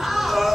Ah!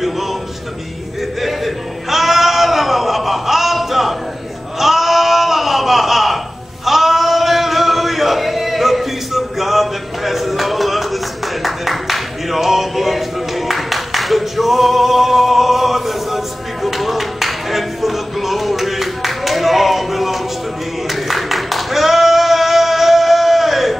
vilão dos.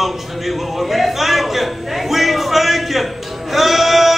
belongs to me, Lord. We thank you. We thank you.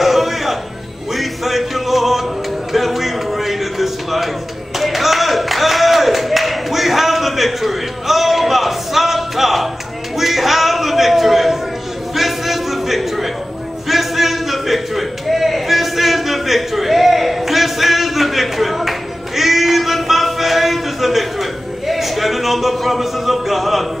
on the promises of God.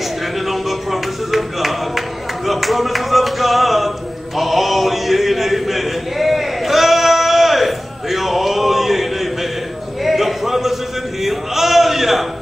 Standing on the promises of God. The promises of God are all yea and amen. Hey! They are all yea and amen. The promises in him are yeah.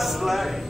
not slack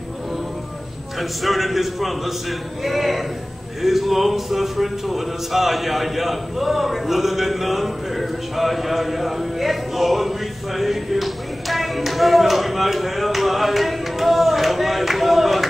concerning his promises. Yes. His long suffering toward us, ha ya ya. Glory. Willing that none perish, ha ya ya. Yes. Lord, we thank you. We thank you. That we might have life. Thank you, Lord.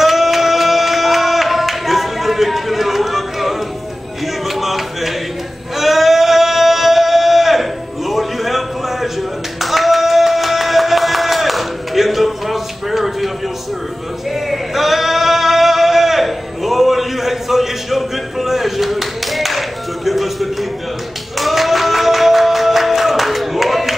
Ah, this the victory that overcomes even my faith.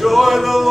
joy the Lord.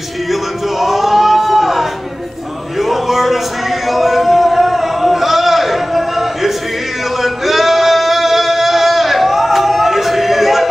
is healing to all flesh. Your word is healing. It's healing. It's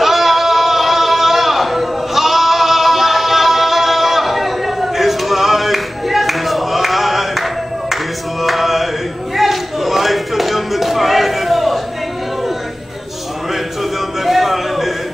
ah, ah. life. It's life. It's life. Life to them that find it. Strength to them that find it.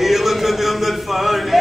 Healing to them that find it.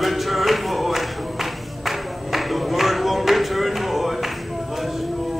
return Lord. The word won't return Lord.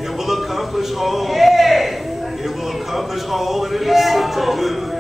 It will accomplish all. It will accomplish all that it is sent to do.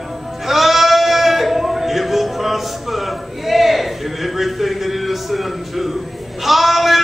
Hey! It will prosper in everything that it is sent to. Hallelujah!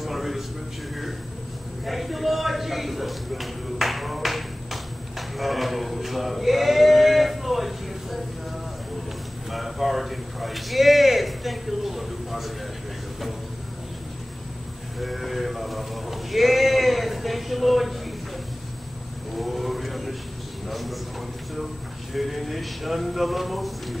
Shandalamosi.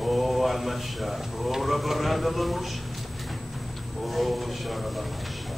Oh, Almasha. Oh, Rabarandalamosh. Oh, Sharalamasha.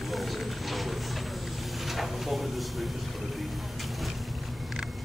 Glory, glory. Our performance this week is going to be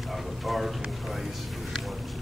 our authority in Christ. We want to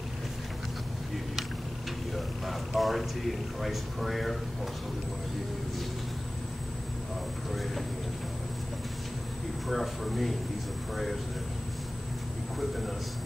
give you the, uh, my authority in Christ's prayer. Also, we want to give you the uh, prayer and uh, be prayer for me. These are prayers that equipping us,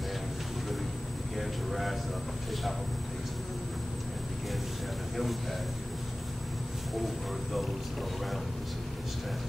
man, we really began to rise up and fish out of the basement and begin to have an impact over those around us and the staff.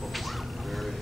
Focusing very.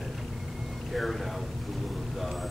And carrying out the will of God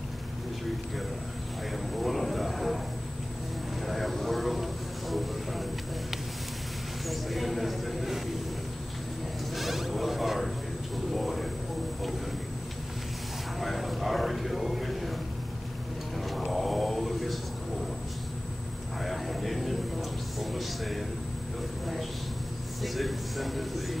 demonstrated sympathy,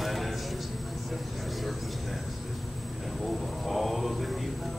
kindness, and circumstances, and over all of the people,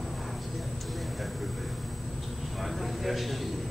that prevailed. My confession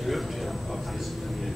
stripped him of his dominion.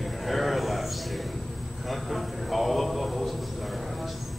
And paralyzed Satan, conquered all of the hosts of darkness,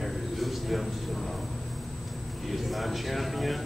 and reduced them to naught. He is my champion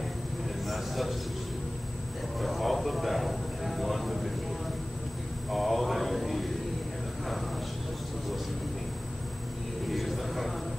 and my substitute. The fought the battle and won the victory. All that he did and accomplished was in me. He is the conqueror,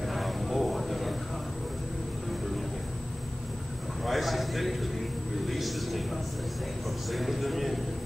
and I'm more than a conqueror through him. Christ's victory releases me from Satan's dominion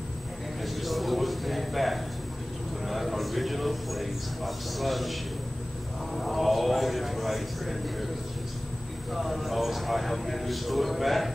and restores me back to my original place of sonship, with all its rights and privileges. Because I have been restored back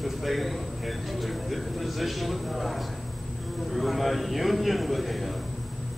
to favor and to a good position with Christ. Through my union with him,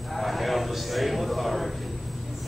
I have the same authority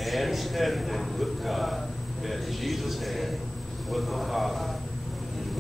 and standing with God that Jesus had with the Father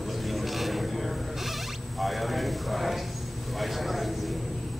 when he was in the earth. I am in Christ, Christ is in me.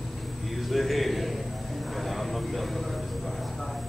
He is the head, and I'm a member of his body.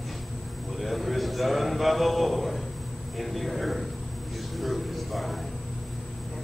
Whatever is done by the Lord in the earth is through his body.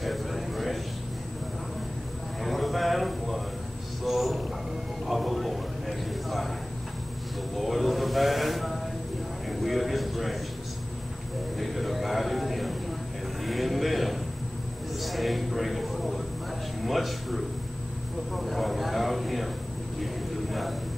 As a branch in the vine of one, so of the Lord and his body. The Lord is the vine, and we are his branches. They that abide in him, and he in them, the same bringeth forth much fruit. For without him, we can do nothing.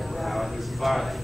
And without his body,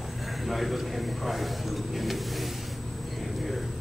neither can Christ do anything in the earth.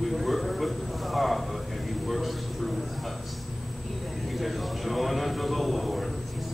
We work with the Father, and he works through us. He that is joined unto the Lord is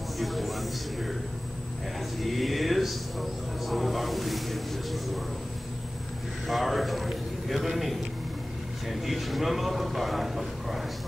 one spirit. As he is, so are we in this world. Power given me, and each member of the body of Christ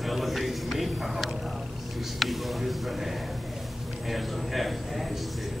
delegates me power to speak on his behalf and to act in his stead.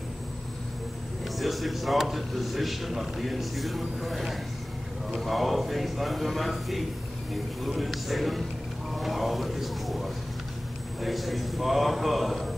This exalted position of being seated with Christ, with all things under my feet, including Satan and all of his force, makes me far above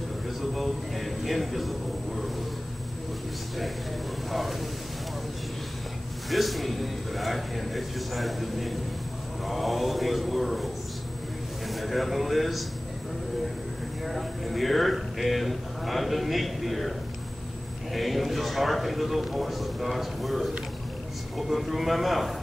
the visible and invisible world with respect to authority. This means that I can exercise dominion on all these worlds, in the heavenlies, in the earth, and underneath the earth. Angels hearken to the voice of God's word, spoken through my mouth.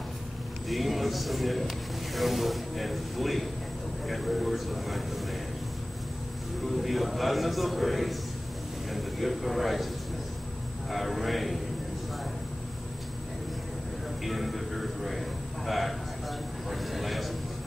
Demons submit, tremble, and flee at the words of my command. Through the abundance of grace and the gift of righteousness, I reign in the earth realm. Back.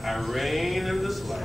I reign in this life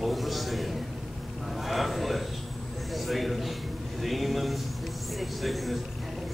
over sin, my flesh, Satan, demons, sickness,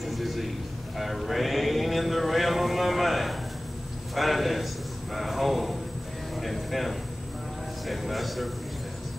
and disease. I reign in the realm of my mind, finances, my home, and family, and my circumstances.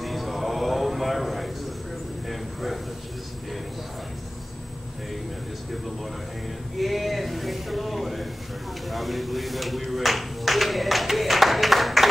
These are all my rights and privileges in Christ. Amen. Just give the Lord a hand. Yes. Thank the Lord. Amen. How many believe that we reign? Yes. Yes.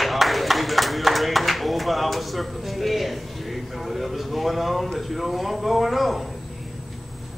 How many believe that we are reigning over our circumstances? Yes. Amen. Whatever's going on that you don't want going on,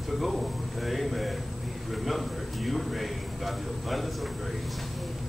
to go on. Amen. Remember, you reign by the abundance of grace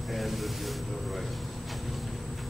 and the gift of righteousness.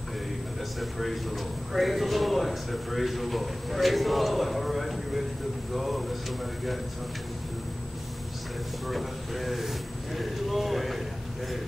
Amen. Let's say praise the Lord. Praise the Lord. Let's say praise the Lord. Praise the Lord. All right, we ready to go? Unless somebody got something to say further. Hey, hey, Praise the Lord. hey, hey.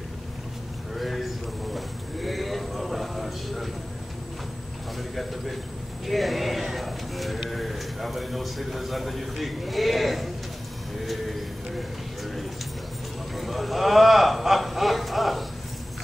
Praise the Lord. Yes, Lord. How many got the victory? Yes. Hey, how many know Satan is under your feet? Yes. Amen. Praise God. Ah, ah, ah,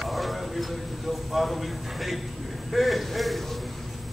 ah. All right, we ready to go. Father, we thank you. Hey, hey.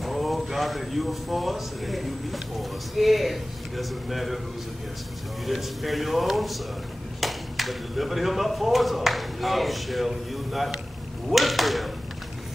Oh, God, that you are for us and that you be for us. Yes. It doesn't matter who's against us. If you didn't spare your own son, but delivered him up for us all, how shall you not with him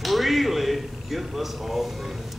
freely give us all things.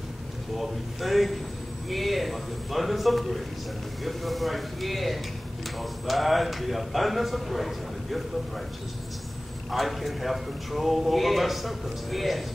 Lord, we thank you Yes. for the abundance of grace and the gift of righteousness. Yes. Because by the abundance of grace and the gift of righteousness, I can have control over my circumstances. Yes.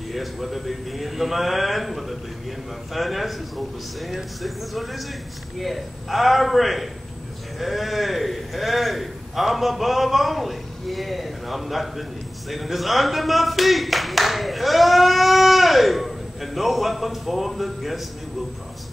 Yes, whether they be in the mind, whether they be in my finances, over sin, sickness, or disease. Yes. I reign. Hey, hey, I'm above only, Yes. and I'm not beneath. Satan is under my feet. Yes. Hey! And no weapon formed against me will prosper.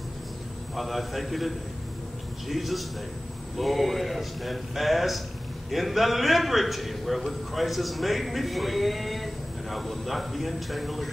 Father, I thank you today. In Jesus' name, Lord, I Yes. stand fast in the liberty wherewith Christ has made me free. Yes. I will not be entangled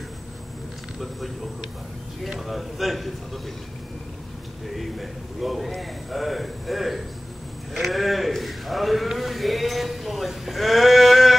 with the yoke of bondage. Yes. Father, I thank you for the victory. Amen. Lord. Hey, hey, hey. Hallelujah. Yes, Lord. Hey.